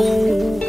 In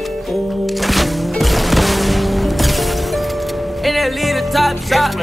that little top shot.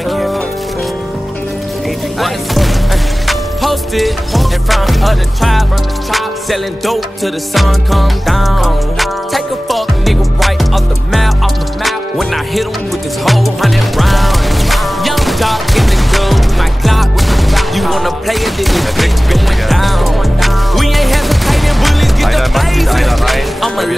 Posted in front of the tribe, selling dope till the sun come down. Take a fuck, nigga, right off the map, off the map. When I hit him with this hoe.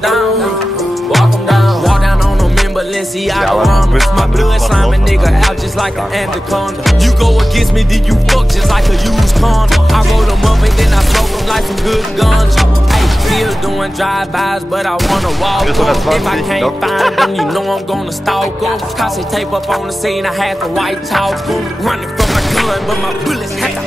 Walk down, walk him down. Walk down on them in Balenciaga Ja, aber Rama. du bist My blood slime nigga out just like an anaconda. You go against me, then you fuck just like a used condom. I roll them up and then I smoke them like some good guns. Hey, still doing drive-bys, but I wanna walk up. If I can't find them, you know I'm gonna stalk them. Cause they tape up on the scene, I had the white talk. Running from my gun, but my bullets had to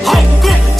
hold.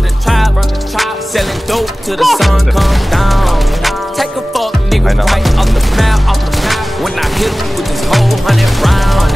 Of the trap, selling dope till the sun come down. Take a fuck nigga right off the map, off the map. When I hit him with this whole hundred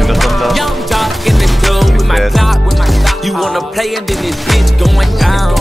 In der Sonder- round. Young jock in the club with my clock, with my clock. You wanna play and then this bitch going down.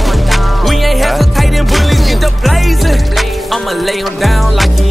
We ain't hesitating, bullies get the blazing. I'ma lay him down like he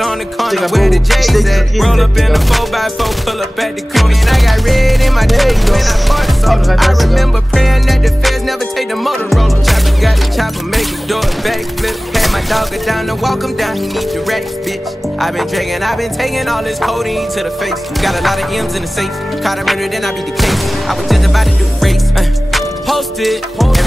on the corner where the J's at. Roll up in the 4x4, pull up at the corner. And I got red in my days when I bought. So I remember praying that the feds never take the Motorola. Chopper got the chopper, make a backflip. Had my dog go down to walk him down, he need the racks, bitch. i been drinking, i been taking all this codeine to the face. Got a lot of M's in the safe. Caught a murder, then I be the case. I was just about to do race. Uh, posted in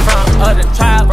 front of the trap,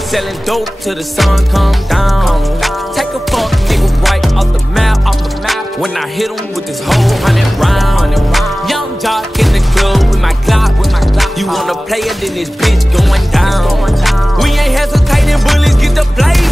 selling dope till the sun come down. Whole hundred round. Young jock in the club with my clock. You wanna play it, then this bitch going down. We ain't hesitating, bullies get the blazing.